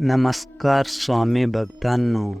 नमस्कार स्वामी भक्तांनो.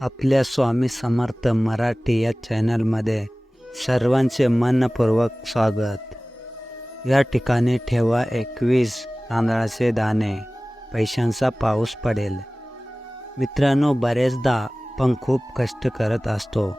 आपल्या स्वामी समर्थ मराठी या चॅनलमध्ये सर्वांचे मनपूर्वक स्वागत. या ठिकाणी ठेवा एकवीस तांदळाचे दाणे. पैशांचा पाऊस पडेल. मित्रांनो बरेचदा आपण खूप कष्ट करत असतो.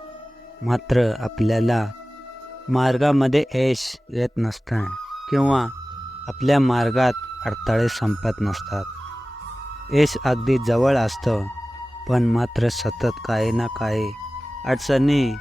मात्र आपल्याला मार्गामध्ये यश येत नसतं किंवा आपल्या मार्गात अडथळे संपत नसतात. यश अगदी जवळ असतं. पण मात्र सतत काही ना काही अडचणी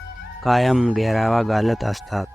कायम घेरावा घालत असतात.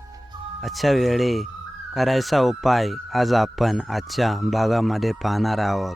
अशा वेळी करायचा उपाय आज आपण आजच्या भागामध्ये पाहणार आहोत.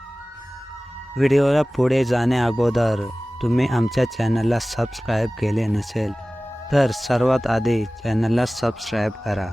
व्हिडिओला पुढे जाण्या अगोदर तुम्ही आमच्या चॅनलला सबस्क्राईब केले नसेल तर सर्वात आधी चॅनलला सबस्क्राईब करा.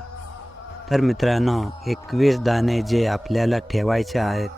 तर मित्रांनो एकवीस दाणे जे आपल्याला ठेवायचे आहेत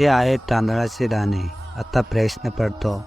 ते आहेत तांदळाचे दाणे. आता प्रश्न पडतो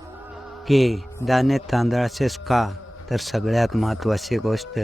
की दाणे तांदळाचेच का? तर सगळ्यात महत्त्वाची गोष्ट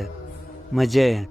म्हणजे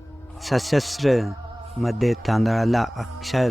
सशस्त्रमध्ये तांदळाला अक्षय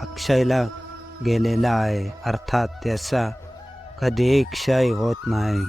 अक्षयला गेलेला आहे. अर्थात त्याचा कधीही क्षय होत नाही.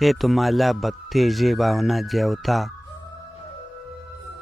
ते तुम्हाला भक्तीची भावना जेवता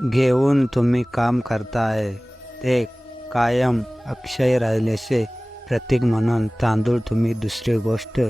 घेऊन तुम्ही काम करताय. ते कायम अक्षय राहिल्याचे प्रतीक म्हणून तांदूळ तुम्ही दुसरी गोष्ट.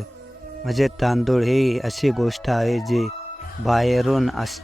म्हणजे तांदूळ ही अशी गोष्ट आहे जी बाहेरून अस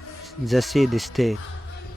जशी दिसते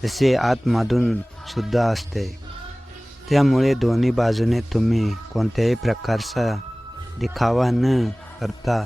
तसे आतमधून सुद्धा असते. त्यामुळे दोन्ही बाजूने तुम्ही कोणत्याही प्रकारचा दिखावा न करता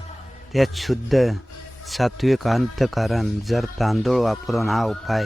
त्यात शुद्ध सात्विक अंतकरण जर तांदूळ वापरून हा उपाय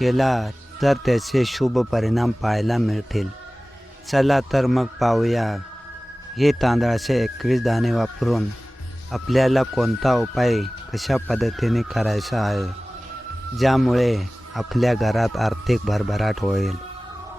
केला तर त्याचे शुभ परिणाम पाहायला मिळतील. चला तर मग पाहूया. हे तांदळाचे एकवीस दाणे वापरून आपल्याला कोणता उपाय कशा पद्धतीने करायचा आहे? ज्यामुळे आपल्या घरात आर्थिक भरभराट होईल.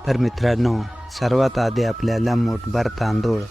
तर मित्रांनो सर्वात आधी आपल्याला मोठभर तांदूळ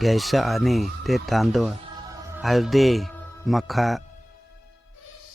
घ्यायचं आणि ते तांदूळ हळदी मखा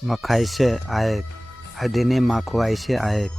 मखायचे आहेत हळदीने माखवायचे आहेत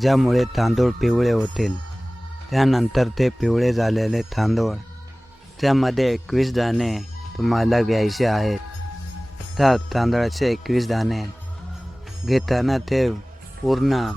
ज्यामुळे तांदूळ पिवळे होतील. त्यानंतर ते पिवळे झालेले तांदूळ त्यामध्ये एकवीस दाणे तुम्हाला घ्यायचे आहेत. त्या तांदळाचे एकवीस दाणे घेताना ते पूर्ण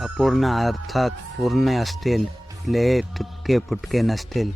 अपूर्ण अर्थात पूर्ण असतील. ले तुटके फुटके नसतील.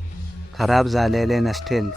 खराब झालेले नसतील.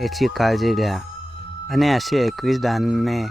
याची काळजी घ्या. आणि असे एकवीस दाणे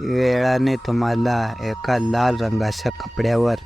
वेळाने तुम्हाला एका लाल रंगाच्या कपड्यावर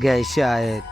घ्यायचे आहेत.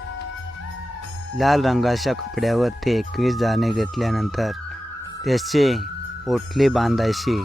लाल रंगाच्या कपड्यावर ते एकवीस दाणे घेतल्यानंतर त्याचे पोटली बांधायची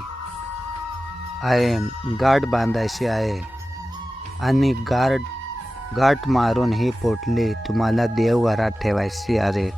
आहे गाठ बांधायची आहे आणि गाठ गाठ मारून ही पोटली तुम्हाला देवघरात ठेवायची आहे.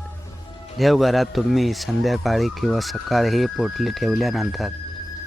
देवघरात तुम्ही संध्याकाळी किंवा सकाळी ही पोटली ठेवल्यानंतर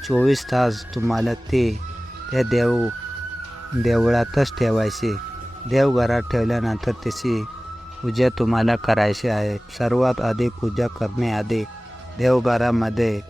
चोवीस तास तुम्हाला ती त्या देव देवळातच ठेवायची. देवघरात ठेवल्यानंतर त्याची पूजा तुम्हाला करायची आहे. सर्वात आधी पूजा करण्याआधी देवघरामध्ये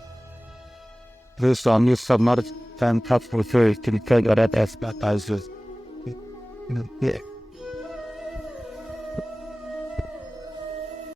श्री स्वामी समर्थ त्यांचा फोटो घरात असला पाहिजे.